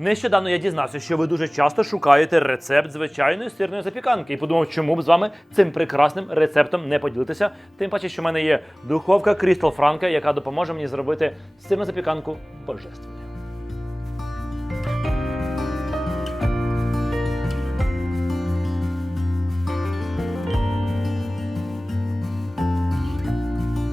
Нещодавно я дізнався, що ви дуже часто шукаєте рецепт звичайної сирної запіканки і подумав, чому б з вами цим прекрасним рецептом не поділитися. Тим паче, що в мене є духовка Crystal Franca, яка допоможе мені зробити сирну запіканку божественною.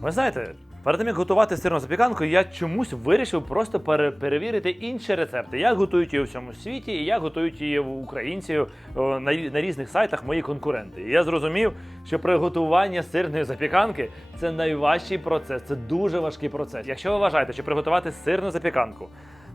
Ви знаєте, перед тим як готувати сирну запіканку, я чомусь вирішив просто пере- перевірити інші рецепти, як готують її у всьому світі, і як готують її українці о, на, на різних сайтах мої конкуренти. І я зрозумів, що приготування сирної запіканки це найважчий процес, це дуже важкий процес. Якщо ви вважаєте, що приготувати сирну запіканку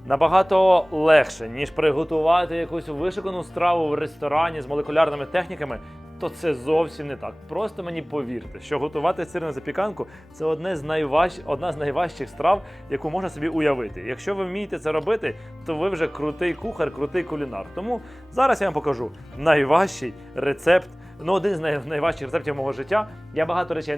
набагато легше, ніж приготувати якусь вишикану страву в ресторані з молекулярними техніками, то це зовсім не так. Просто мені повірте, що готувати сирну запіканку це одне з найваж... одна з найважчих страв, яку можна собі уявити. Якщо ви вмієте це робити, то ви вже крутий кухар, крутий кулінар. Тому зараз я вам покажу найважчий рецепт. Ну, один з най... найважчих рецептів мого життя. Я багато речей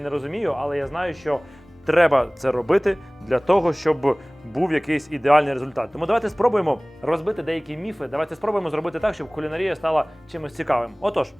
не розумію, але я знаю, що треба це робити для того, щоб був якийсь ідеальний результат. Тому давайте спробуємо розбити деякі міфи. Давайте спробуємо зробити так, щоб кулінарія стала чимось цікавим. Отож.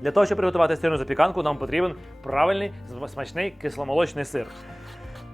Для того, щоб приготувати сирну запіканку, нам потрібен правильний смачний кисломолочний сир.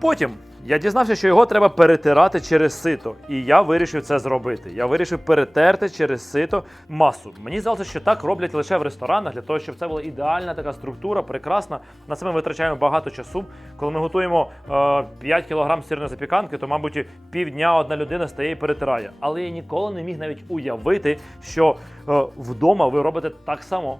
Потім я дізнався, що його треба перетирати через сито, і я вирішив це зробити. Я вирішив перетерти через сито масу. Мені здалося, що так роблять лише в ресторанах, для того, щоб це була ідеальна така структура, прекрасна. На це ми витрачаємо багато часу. Коли ми готуємо е, 5 кг сирної запіканки, то, мабуть, півдня одна людина стає і перетирає. Але я ніколи не міг навіть уявити, що е, вдома ви робите так само.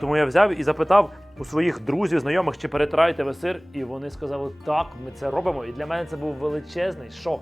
Тому я взяв і запитав у своїх друзів, знайомих, чи перетираєте ви сир, і вони сказали, так, ми це робимо. І для мене це був величезний шок.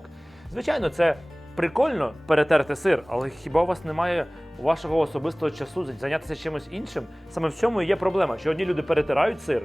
Звичайно, це прикольно перетерти сир, але хіба у вас немає вашого особистого часу зайнятися чимось іншим? Саме в цьому і є проблема, що одні люди перетирають сир,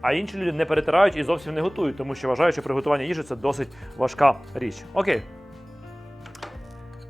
а інші люди не перетирають і зовсім не готують, тому що вважають, що приготування їжі це досить важка річ. Окей.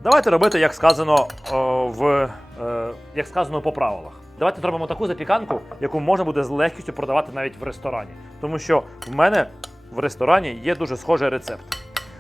Давайте робити, як сказано в е, як сказано по правилах. Давайте зробимо таку запіканку, яку можна буде з легкістю продавати навіть в ресторані. Тому що в мене в ресторані є дуже схожий рецепт.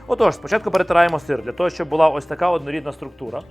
Отож, спочатку перетираємо сир для того, щоб була ось така однорідна структура.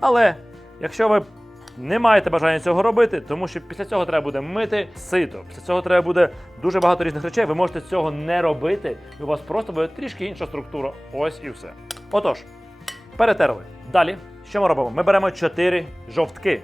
Але якщо ви не маєте бажання цього робити, тому що після цього треба буде мити сито, після цього треба буде дуже багато різних речей. Ви можете цього не робити, і у вас просто буде трішки інша структура. Ось і все. Отож, перетерли. Далі, що ми робимо? Ми беремо 4 жовтки.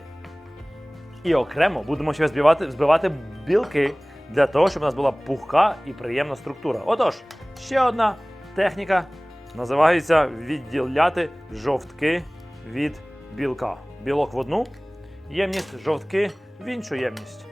І окремо будемо ще збивати, взбивати білки для того, щоб у нас була пухка і приємна структура. Отож, ще одна техніка називається відділяти жовтки від білка. Білок в одну ємність, жовтки в іншу ємність.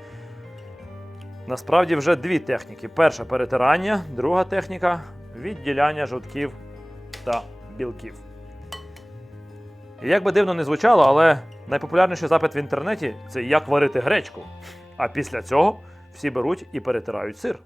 Насправді вже дві техніки: перша перетирання, друга техніка відділяння жовтків та білків. Як би дивно не звучало, але найпопулярніший запит в інтернеті це як варити гречку. А після цього всі беруть і перетирають сир.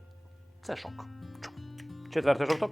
Це шок. Четвертий жовток.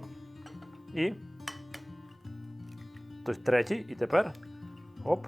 І. Тобто третій. І тепер. Оп.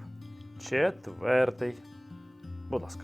Четвертий. Будь ласка.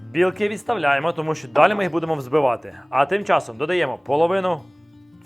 Білки відставляємо, тому що далі ми їх будемо взбивати. А тим часом додаємо половину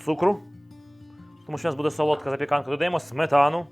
цукру, тому що у нас буде солодка запіканка. Додаємо сметану.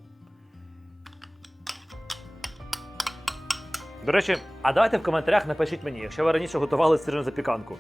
До речі, а давайте в коментарях напишіть мені, якщо ви раніше готували сирну запіканку.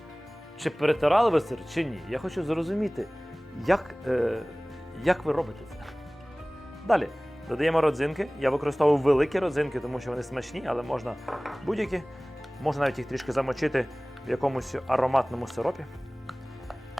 Чи перетирали ви сир, чи ні? Я хочу зрозуміти, як, е, як ви робите це. Далі додаємо родзинки. Я використовую великі родзинки, тому що вони смачні, але можна будь-які. Можна навіть їх трішки замочити в якомусь ароматному сиропі.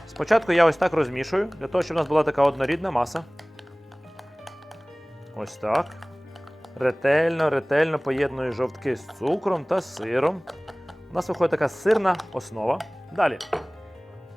Спочатку я ось так розмішую, для того, щоб у нас була така однорідна маса. Ось так. Ретельно, ретельно поєдную жовтки з цукром та сиром. У нас виходить така сирна основа. Далі.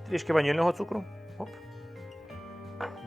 Трішки ванільного цукру. Оп.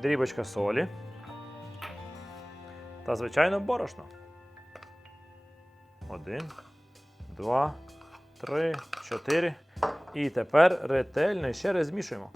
Дрібочка солі. Та, звичайно, борошно. Один, два, три, чотири. І тепер ретельно ще раз змішуємо.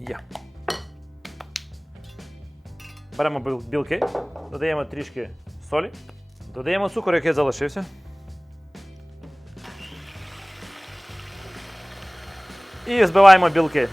Є. Беремо білки, додаємо трішки солі, додаємо цукор, який залишився. І збиваємо білки.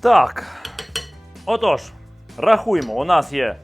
Так. Отож, рахуємо. У нас є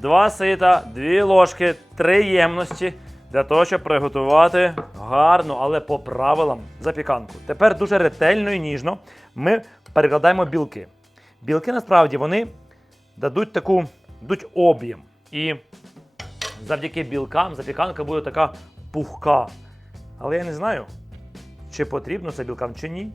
два сита, дві ложки, три ємності для того, щоб приготувати гарну, але по правилам запіканку. Тепер дуже ретельно і ніжно ми перекладаємо білки. Білки насправді вони дадуть таку дадуть об'єм. І завдяки білкам запіканка буде така пухка. Але я не знаю, чи потрібно це білкам чи ні.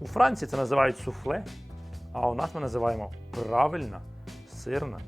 У Франції це називають суфле, а у нас ми називаємо правильна сирна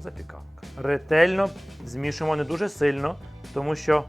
запіканка. Ретельно змішуємо не дуже сильно, тому що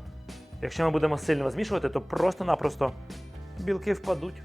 якщо ми будемо сильно змішувати, то просто-напросто білки впадуть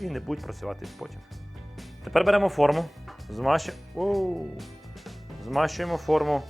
і не будуть працювати потім. Тепер беремо форму, змащу... Змащуємо форму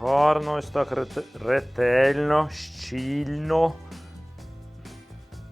гарно, ось так рете- ретельно, щільно,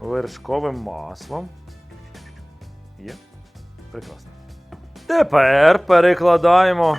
вершковим маслом. Є. Прекрасно. Тепер перекладаємо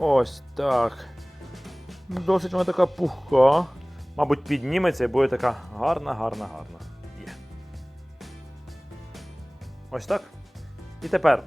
ось так. Досить вона така пухка. Мабуть, підніметься і буде така гарна, гарна, гарна. Є. Ось так. І тепер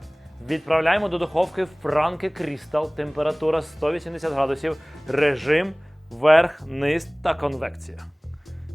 відправляємо до духовки Франки Крістал, температура 180 градусів, режим верх, низ та конвекція.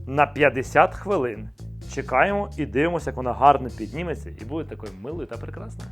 На 50 хвилин. Чекаємо і дивимося, як вона гарно підніметься і буде такою милою та прекрасною.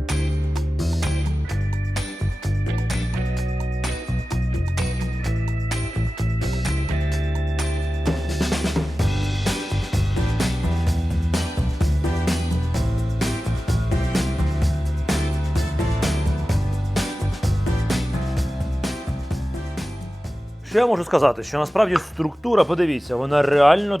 Що я можу сказати? Що насправді структура, подивіться, вона реально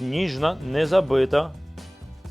ніжна, не забита,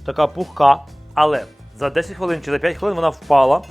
така пухка. Але за 10 хвилин чи за 5 хвилин вона впала.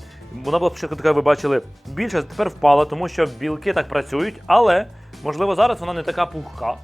Вона була спочатку така, ви бачили, більша, тепер впала, тому що білки так працюють, але, можливо, зараз вона не така пухка.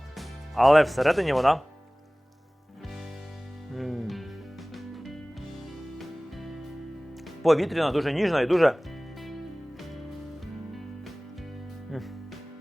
Але всередині вона. Повітряна, дуже ніжна і дуже.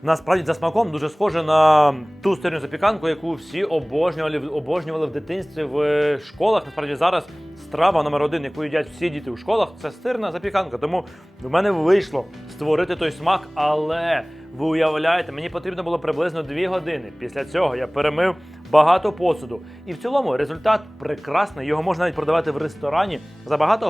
Насправді за смаком дуже схоже на ту сирну запіканку, яку всі обожнювали, обожнювали в дитинстві в школах. Насправді зараз страва номер один, яку їдять всі діти у школах, це сирна запіканка. Тому в мене вийшло створити той смак, але ви уявляєте, мені потрібно було приблизно 2 години. Після цього я перемив багато посуду. І в цілому результат прекрасний. Його можна навіть продавати в ресторані за багато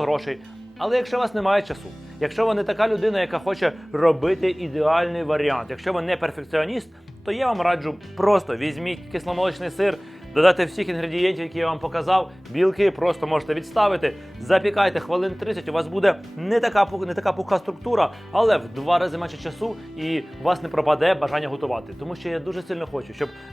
грошей. Але якщо у вас немає часу, якщо ви не така людина, яка хоче робити ідеальний варіант, якщо ви не перфекціоніст, то я вам раджу просто візьміть кисломолочний сир, додати всіх інгредієнтів, які я вам показав. Білки просто можете відставити, запікайте хвилин 30, У вас буде не така не така пуха структура, але в два рази менше часу, і у вас не пропаде бажання готувати. Тому що я дуже сильно хочу, щоб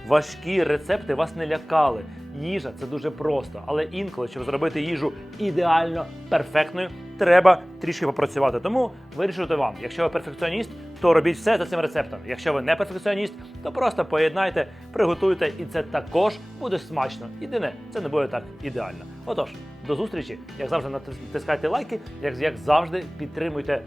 важкі рецепти вас не лякали. Їжа це дуже просто, але інколи, щоб зробити їжу ідеально перфектною, треба трішки попрацювати. Тому вирішуйте вам. Якщо ви перфекціоніст, то робіть все за цим рецептом. Якщо ви не перфекціоніст, то просто поєднайте, приготуйте, і це також буде смачно. Єдине, це не буде так ідеально. Отож, до зустрічі. Як завжди, натискайте лайки, як, як завжди, підтримуйте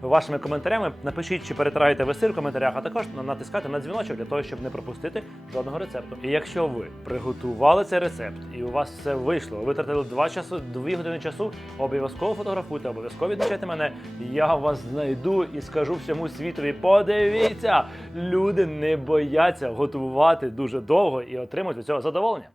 вашими коментарями. Напишіть, чи перетираєте ви сир в коментарях, а також натискайте на дзвіночок для того, щоб не пропустити жодного рецепту. І якщо ви приготували цей рецепт і у вас все вийшло, ви витратили 2 часу, 2 години часу, обов'язково фотографуйте, обов'язково відмічайте мене. Я вас знайду і скажу всьому світові. Подивіться, люди не бояться готувати дуже довго і отримують від цього задоволення.